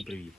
привіт!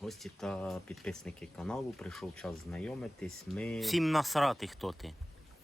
Гості та підписники каналу. Прийшов час знайомитись. Ми Всім насрати, хто ти.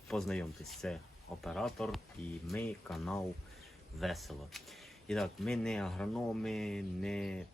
познайомтесь. Це оператор і ми канал Весело. І так, ми не агрономи, не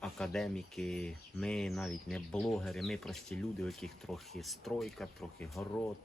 академіки, ми навіть не блогери, ми прості люди, у яких трохи стройка, трохи город,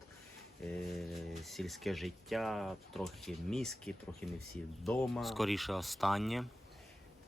е- сільське життя, трохи мізки, трохи не всі вдома. Скоріше останнє.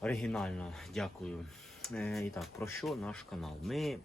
Оригінально, дякую. Е, і так, про що наш канал? Ми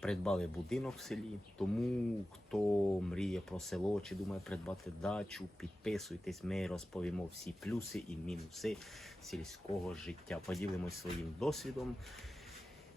придбали будинок в селі, тому хто мріє про село чи думає придбати дачу, підписуйтесь, ми розповімо всі плюси і мінуси сільського життя. Поділимось своїм досвідом.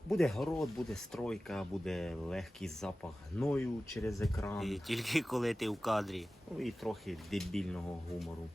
Буде город, буде стройка, буде легкий запах гною через екран. І тільки коли ти в кадрі. Ну і трохи дебільного гумору.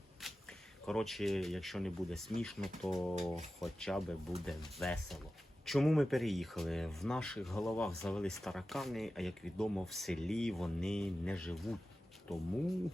Коротше, якщо не буде смішно, то хоча б буде весело. Чому ми переїхали? В наших головах завелись таракани, а як відомо, в селі вони не живуть. Тому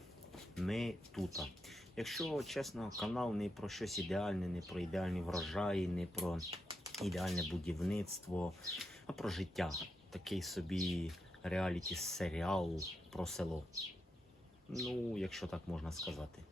ми тут. Якщо чесно, канал не про щось ідеальне, не про ідеальні врожаї, не про ідеальне будівництво, а про життя. Такий собі реаліті серіал про село. Ну, якщо так можна сказати.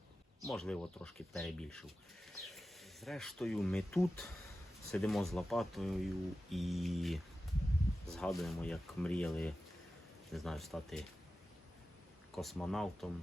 Можливо, трошки перебільшив. Зрештою, ми тут сидимо з лопатою і згадуємо, як мріяли, не знаю, стати космонавтом.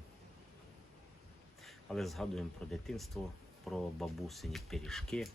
Але згадуємо про дитинство, про бабусині пиріжки.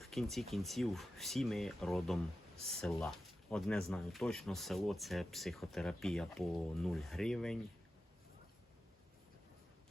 В кінці кінців всі ми родом з села. Одне знаю точно, село це психотерапія по 0 гривень.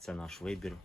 Це наш вибір.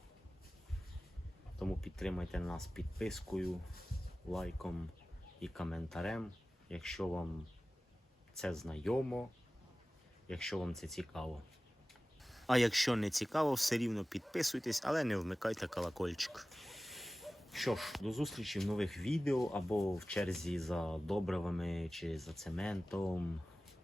Тому підтримайте нас підпискою, лайком і коментарем, якщо вам це знайомо, якщо вам це цікаво. А якщо не цікаво, все рівно підписуйтесь, але не вмикайте колокольчик. Що ж, до зустрічі в нових відео або в черзі за добривами чи за цементом.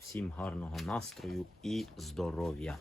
Всім гарного настрою і здоров'я!